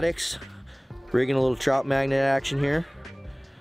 Addicts, rigging a little trout magnet action here.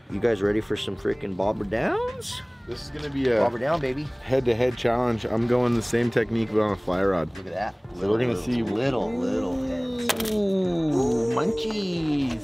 You guys ready for some freaking bobber downs? This is gonna be a Bobber down, baby. head-to-head challenge. I'm going the same technique but on a fly rod. Look at that. So we're gonna see- little, little heads. Ooh, munchies.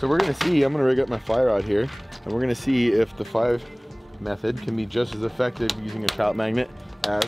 So we're gonna see, I'm gonna rig up my fly rod here, and we're gonna see if the five method can be just as effective using a trout magnet as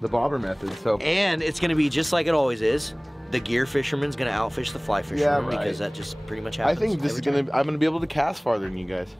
the bobber method. So And it's gonna be just like it always is. The gear fisherman's gonna outfish the fly fisherman right. because that just pretty much happens. I think this is gonna, I'm gonna be able to cast farther than you guys.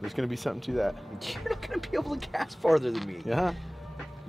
There's gonna be something to that. You're not gonna be able to cast farther than me. Yeah,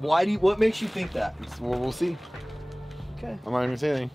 Why do you, what makes you think that? well, we'll see. Okay. I'm not even gonna say anything.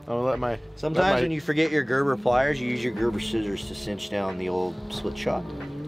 I'm gonna let my, Sometimes let my- when you forget your Gerber pliers, you use your Gerber scissors to cinch down the old split shot.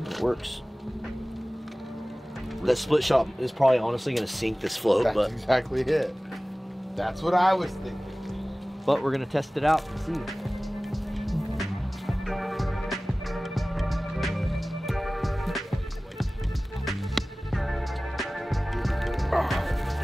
It works. That split shot is probably honestly gonna sink this float, that's but exactly it. That's what I was thinking. But we're gonna test it out and see. Oh,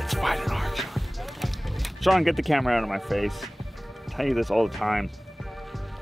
it's fighting hard, Sean. Sean, get the camera out of my face. I tell you this all the time.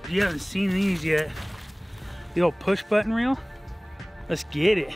If you haven't seen these yet. The old push button reel. Let's get it.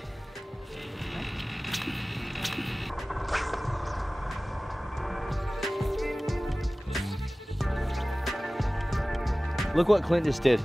Look what Clint just did.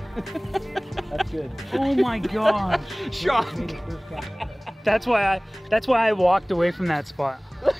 That's good. Oh my god. Sean, That's why I that's why I walked away from that spot.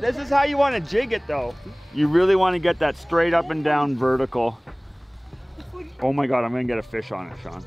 This is how you want to jig it though. You really want to get that straight up and down vertical. Oh my god, I'm gonna get a fish on it, Sean.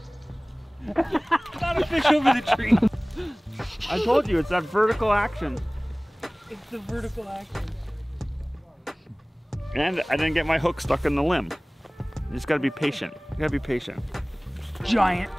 Not a fish over the tree. I told you, it's that vertical action. It's the vertical action. And I didn't get my hook stuck in the limb. You just gotta be patient. You gotta be patient. Giant.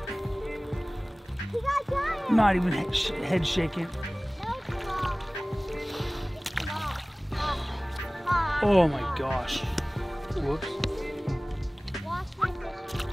He got giant. Not even head, sh- head shaking. Oh my gosh. Whoops. Watch my fish.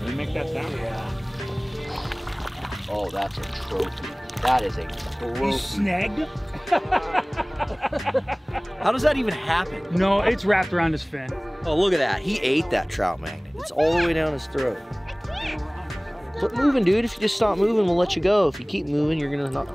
Let me make that sound. Yeah. Oh, that's a trophy. That is a trophy. You trophy. snagged? How does that even happen? No, it's wrapped around his fin. Oh, look at that. He ate that trout magnet. It's all the way down his throat. Quit moving, dude. If you just stop moving, we'll let you go. If you keep moving, you're gonna not,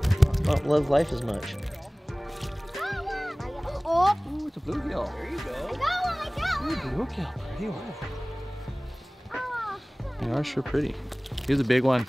not love life as much. Oh, Ooh, it's a bluegill. There you go. got one. I got. Bluegill. Pretty well. Oh, They are sure pretty. Here's a big one.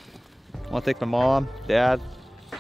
I want to thank my mom, dad, you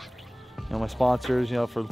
know, my sponsors, you know, for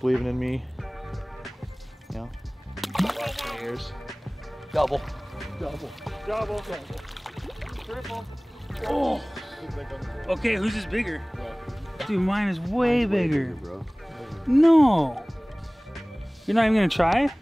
believing in me. You know, last 20 years. Double. Double. Oh. Okay, whose is bigger? Dude, mine is way bigger. No. You're not even gonna try?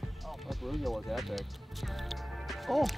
Oh.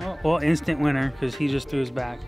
Oh, well, instant winner because he just threw his back.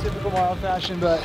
Typical wild fashion, but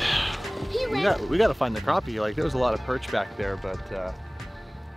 he we got we got to find the crappie. Like there was a lot of perch back there, but uh,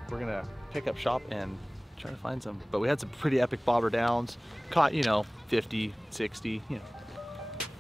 we're gonna pick up shop and try to find some. But we had some pretty epic bobber downs. Caught you know 50, 60, you know,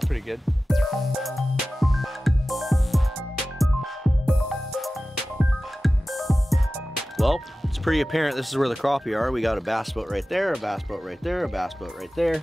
pretty good. Well, it's pretty apparent this is where the crappie are. We got a bass boat right there, a bass boat right there, a bass boat right there.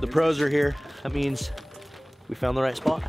The pros are here. That means we found the right spot.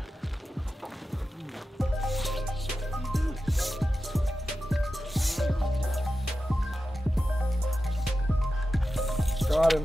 Got him.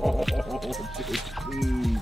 Oh, dude, please.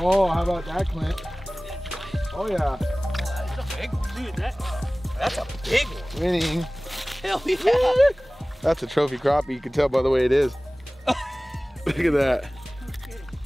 Oh, how about that, Clint? Oh yeah, That's a big one. Dude, that, That's a big one. winning. Hell yeah. That's a trophy crappie. You can tell by the way it is. Look at that.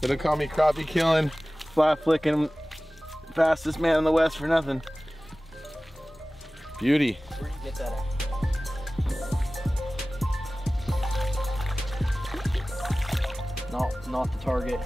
They don't call me crappie killing, fly flicking, fastest man in the west for nothing. Beauty. Where do you get that at? Not, not the target.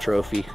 Trophy.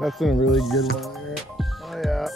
That's a really good one there. Oh yeah.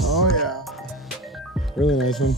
Oh yeah. Really nice one.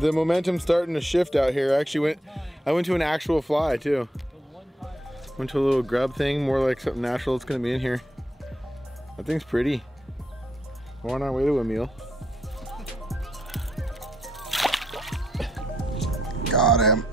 The momentum's starting to shift out here. I actually went I went to an actual fly too. Went to a little grub thing, more like something natural that's gonna be in here. Thing's pretty. We're on our way to a meal. Got him.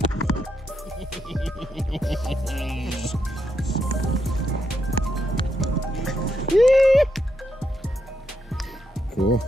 cool.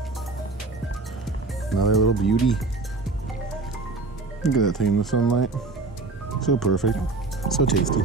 Another little beauty. Look at that thing in the sunlight. So perfect. So tasty.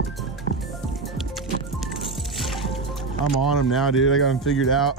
I'm on them now, dude. I got them figured out.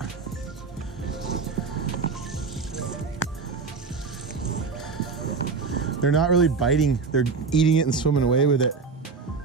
They're not really biting. They're eating it and swimming away with it.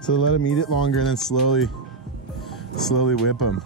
So let them eat it longer and then slowly, slowly whip them.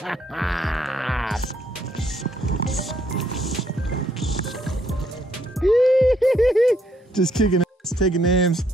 Just kicking ass, taking names.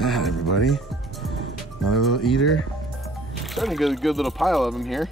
That, everybody? Another little eater. Starting to get a good little pile of them here.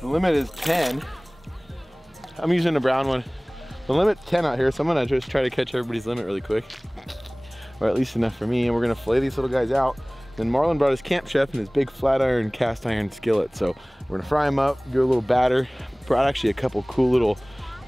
The limit is 10. I'm using a brown one. The limit's 10 out here, so I'm gonna just try to catch everybody's limit really quick. Or at least enough for me, and we're gonna fillet these little guys out. Then Marlon brought his Camp Chef and his big flat iron cast iron skillet. So we're gonna fry them up, do a little batter. Brought actually a couple cool little,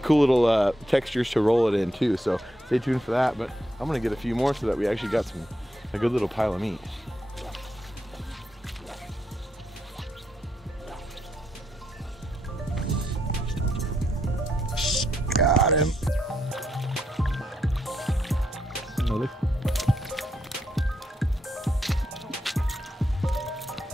cool little uh, textures to roll it in too. So stay tuned for that. But I'm gonna get a few more so that we actually got some, a good little pile of meat.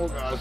Oh gosh.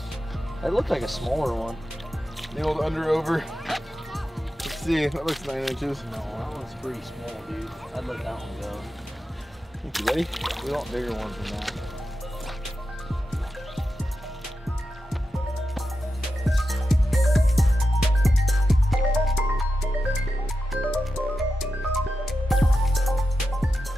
That looked like a smaller one. The old under over. Let's see, that looks nine inches. No, that one's pretty small, dude. I'd let that one go. Thank you, buddy. We want bigger ones than that.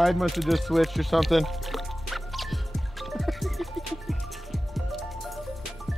Tide must have just switched or something. that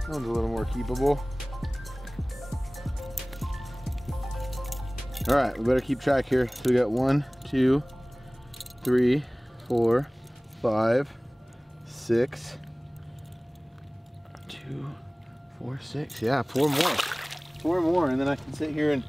one's a little more keepable. All right, we better keep track here. So we got one, two, three, four, five, six, two, four, six. Yeah, four more. Four more, and then I can sit here and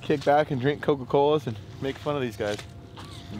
kick back and drink Coca-Colas and make fun of these guys.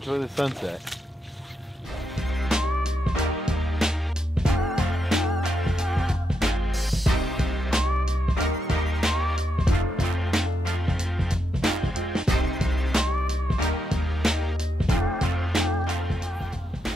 Enjoy the sunset.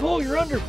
Oh, you're under.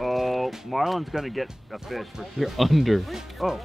Oh, Marlon's gonna get a fish for sure. You're under. Oh.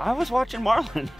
I was watching Marlon.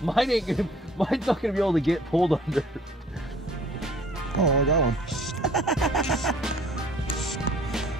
Mine ain't gonna. Mine's not gonna be able to get pulled under. Oh, I got one.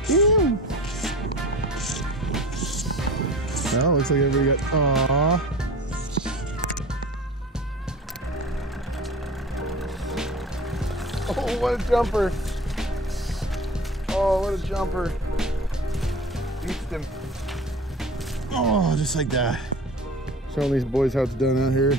Ew. Well, looks like everybody got. Aww. Oh, what a jumper! Oh, what a jumper! Beats him. Oh, just like that. Showing these boys how it's done out here.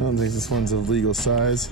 I don't think this one's of legal size.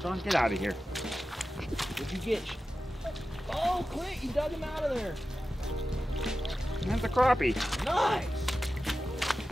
Sean, get out of here. What'd you get? Oh, Clint, you dug him out of there. That's a crappie. Nice.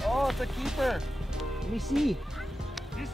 Oh, it's a keeper. Let me see.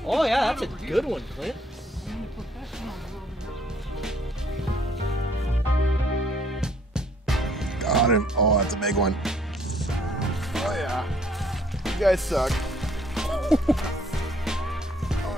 Oh yeah, that's a good one, Clint. Got him. Oh, that's a big one. Yeah. You guys suck. oh,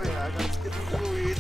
yeah. I gotta skip the weed.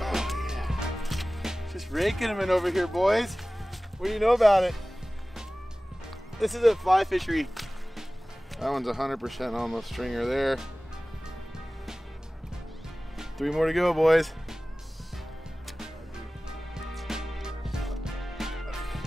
Oh, yeah. Just raking them in over here, boys. What do you know about it? This is a fly fishery. That one's 100% on the stringer there. Three more to go, boys.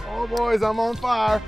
Oh boys, I'm on fire.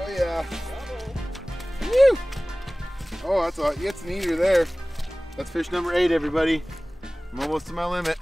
Oh yeah. Woo! Oh, that's a, it's an eater there. That's fish number eight, everybody. I'm almost to my limit.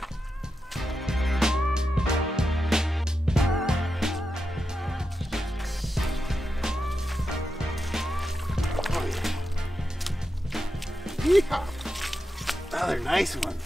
Yeehaw. Another nice one.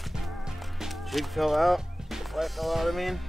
Jig fell out. Fly fell out, I mean.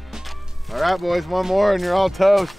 All right, boys, one more and you're all toast.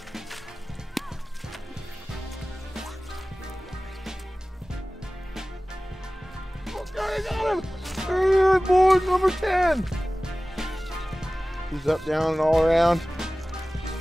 He's up, down, and all around.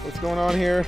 What's going on here?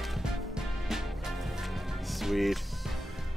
Sweet.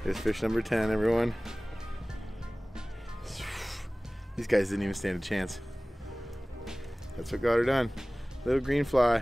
Here's fish number 10, everyone. These guys didn't even stand a chance. That's what got her done. Little green fly.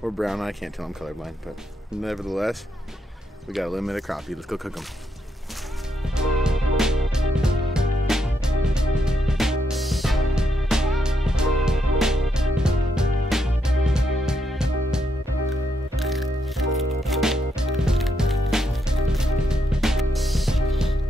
Or brown, I can't tell I'm colorblind, but nevertheless, we got a little bit of crappie. Let's go cook them.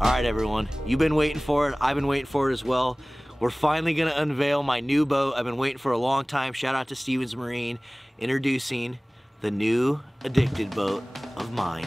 All right, everyone. You've been waiting for it. I've been waiting for it as well. We're finally gonna unveil my new boat. I've been waiting for a long time. Shout out to Stevens Marine, introducing the new addicted boat of mine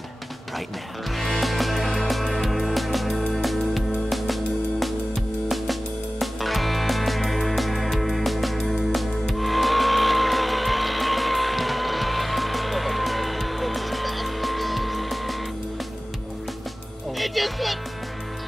right now.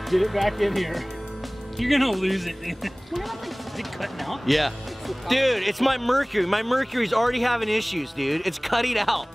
Get it back in here. You're gonna lose it, dude. Is it cutting out? Yeah. Dude, it's my Mercury. My Mercury's already having issues, dude. It's cutting out.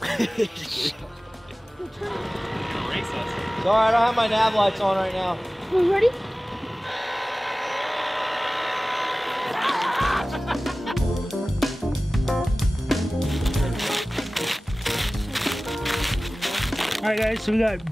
Sorry, I don't have my nav lights on right now. You ready? All right, guys. So we got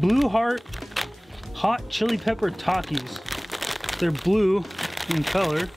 Blue Heat hot chili pepper Takis. They're blue in color.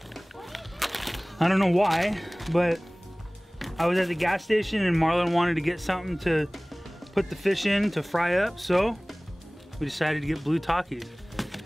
I don't know why, but I was at the gas station and Marlon wanted to get something to put the fish in to fry up, so we decided to get blue Takis.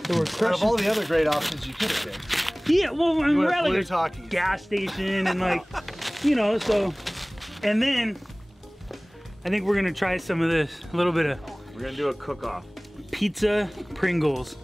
So we're Out of all the other great options you could have picked. Yeah, well, I mean, we're at like a Takis. gas station and like, you know, so, and then I think we're gonna try some of this, a little bit of We're gonna do a cook-off. Pizza Pringles.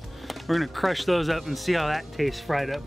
We're gonna crush those up and see how that tastes fried up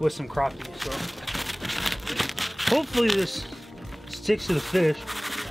with some crappie. So hopefully this sticks to the fish.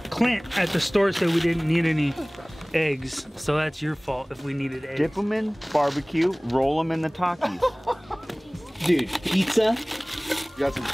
Clint at the store said we didn't need any eggs, so that's your fault if we needed eggs. Dip them in barbecue, roll them in the Takis. Dude, pizza? got some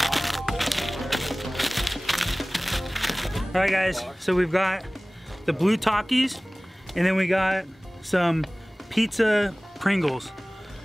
All right, guys. So we've got the blue Takis, and then we got some pizza Pringles.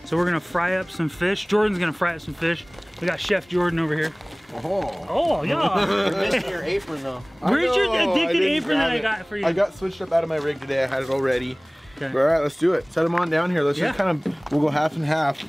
So we're gonna fry up some fish. Jordan's gonna fry up some fish. We got Chef Jordan over here. Oh. Oh yeah. You're missing your apron though. Where's your know, I addicted apron that grab I got for you? I got switched up out of my rig today. I had it all ready. Okay. All right, let's do it. Set them on down here. Let's just kind of, we'll go half and half.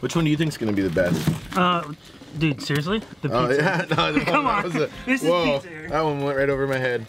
Which one do you think's gonna be the best? Uh, dude, seriously? The pizza. Oh yeah, no, the Come on. a- This is whoa, pizza here. that one went right over my head.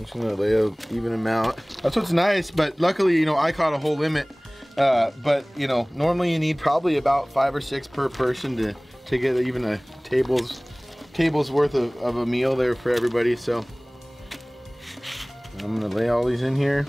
I'm just gonna lay a even amount. That's what's nice, but luckily, you know, I caught a whole limit. Uh, but you know, normally you need probably about five or six per person to to get even a table's table's worth of, of a meal there for everybody. So I'm gonna lay all these in here.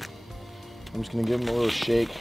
I'm just gonna give them a little shake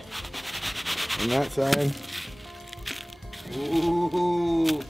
on that side. Ooh,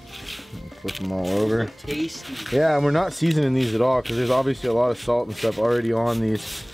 Flip them all over. tasty. Yeah, and we're not seasoning these at all because there's obviously a lot of salt and stuff already on these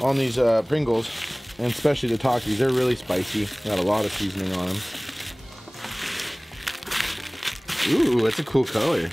on these uh, Pringles, and especially the Takis. They're really spicy. Got a lot of seasoning on them. Ooh, that's a cool color.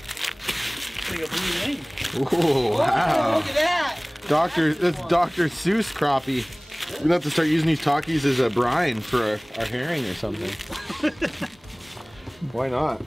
Like a blue. Ooh, wow. Look at that. Doctor, that's Dr. Seuss crappie. We're gonna have to start using these Takis as a brine for our, our herring or something. Why not?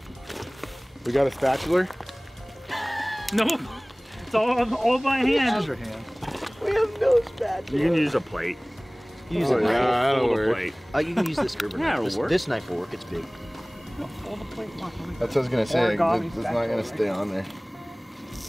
We got a spatula. Nope. It's all all by hand. your hand. We have no spatula. You can use a plate. Use Oh, a yeah, knife. that'll Hold a work. plate. Uh, you can use this scuba Yeah, knife. it'll This, work. this knife will work. It's big. That's what I was gonna say. It's, it's not gonna stay on there.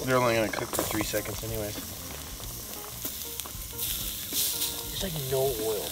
They're only gonna cook for three seconds anyways. It's like no oil.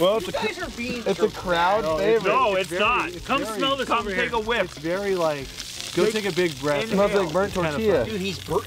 Well, it's a, guys are being it's a crowd favorite. No, it's, not. Come smell this Come over take here. a whiff. It's very like, go take a big breath. It smells like burnt Kind of tortilla. Dude, he's bur-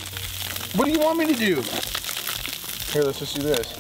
What do you want me to do? Here, let's just do this.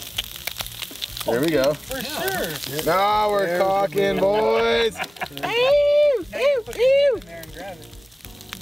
There we go. For sure. Now we're talking, boys.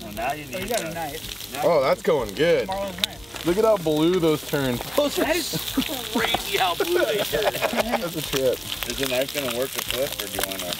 Well, now you Oh, you got a knife. Oh, that's going good. Marlon's knife. Look at how blue those turned. Those are crazy how blue they turn. That's a trip. Is the knife gonna work the flip, or do you wanna?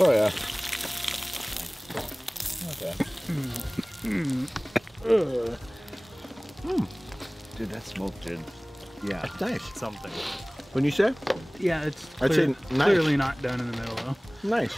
Oh yeah. Okay. Dude, that smoke did. Yeah. Nice. something. When you say? Yeah, it's I'd clear- say nice. clearly not done in the middle though. Nice.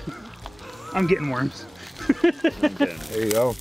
I'm getting worms. There you go.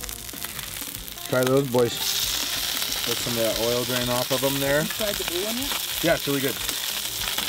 Try those, boys. Let some of that oil drain off of them there. tried the blue one yet? Yeah, it's really good.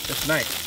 It's nice.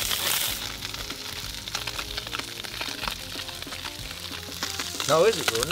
How is it, Jordan?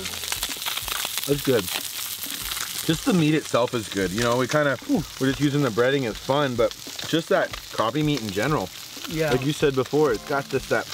It's good. Just the meat itself is good. You know, we kind of we're just using the breading. It's fun, but just that crappie meat in general, Yeah. like you said before, it's got just that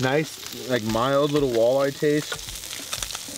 nice, like mild little walleye taste.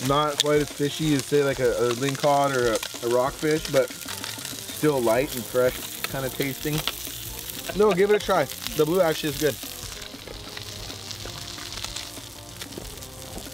Not quite as fishy as say like a, a lingcod or a, a rockfish, but still light and fresh, kind of tasting. No, give it a try. The blue actually is good.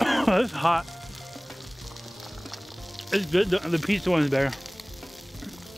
it's hot. It's good. The, the pizza one's better.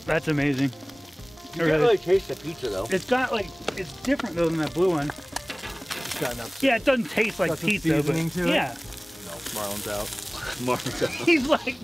That's amazing. You can't really- really taste the pizza though. It's got like it's different though than that blue one. It's got enough. Yeah, it doesn't taste like Got some pizza, but seasoning to it? yeah, Marlon's out. he's like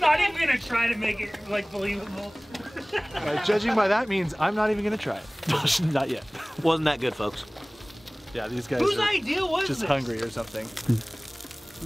not even gonna try to make it like believable. Uh, judging by that means I'm not even gonna try it. not yet. Wasn't that good, folks? Yeah, these guys Whose are idea was just this? hungry or something.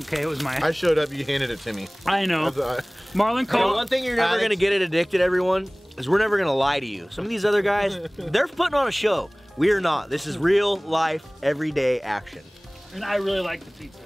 Okay, it was mine. I showed up, you handed it to me. I know. That's- I- Marlon You know, one thing you're never Alex- gonna get it addicted, everyone, is we're never gonna lie to you. Some of these other guys, they're putting on a show. We are not. This is real life, everyday action. And I really like the pizza.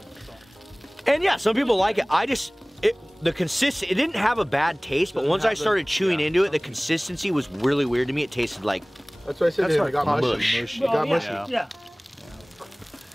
So. And yeah, some people like it. I just it the consist it didn't have a bad taste, but once I started chewing into it, the consistency was really weird to me. It tasted like That's what I said. That's to It got it got mushy. mushy. It got yeah, mushy. Yeah.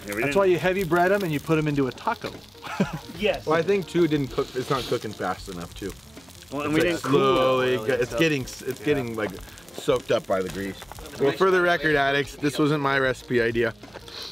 That's why you heavy bread them and you put them into a taco. Yes. Well, I think too it didn't cook. It's not cooking fast enough too. Well, It's and we like didn't cool it. slowly. oil get- it's stuff. getting. It's getting like soaked up by the grease. Well, for the record, addicts, this wasn't my recipe idea.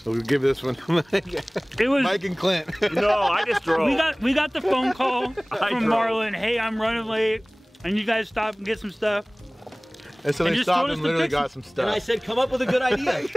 We'll give this one to Mike, It was. Mike and Clint. No, I just drove. We got we got the phone call from drove. Marlon. Hey, I'm running late. And you guys stop and get some stuff. and so And they just stopped told us and to literally fix got it. some and I said, come up with a good idea.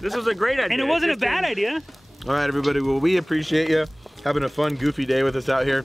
This was a great idea. And it wasn't a bad didn't- idea. All right, everybody. Well, we appreciate you having a fun, goofy day with us out here.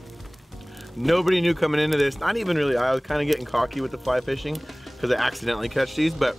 Nobody knew coming into this. Not even really. I was kind of getting cocky with the fly fishing because I accidentally catch these, but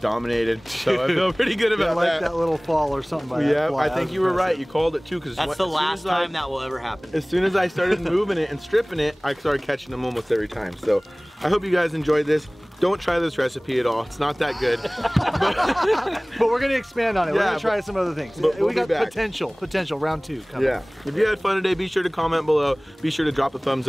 dominated. So I feel pretty good about Yeah, about like that. that little fall or something by Yeah, fly. I think you were right. impressive. You called it too, because That's the last time that will ever happen. As soon as I started moving it and stripping it, I started catching them almost every time. So I hope you guys enjoyed this. Don't try this recipe at all. It's not that good. But we're gonna expand on it. we're gonna try but- some other things. but we'll we be got back. potential, potential. Round two coming. yeah. If you had fun today, be sure to comment below. Be sure to drop a thumbs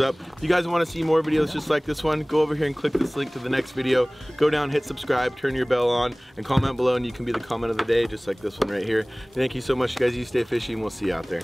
up. If you guys want to see more videos just like this one, go over here and click this link to the next video. Go down, hit subscribe, turn your bell on, and comment below, and you can be the comment of the day, just like this one right here. Thank you so much, you guys. You stay fishy, and we'll see you out there.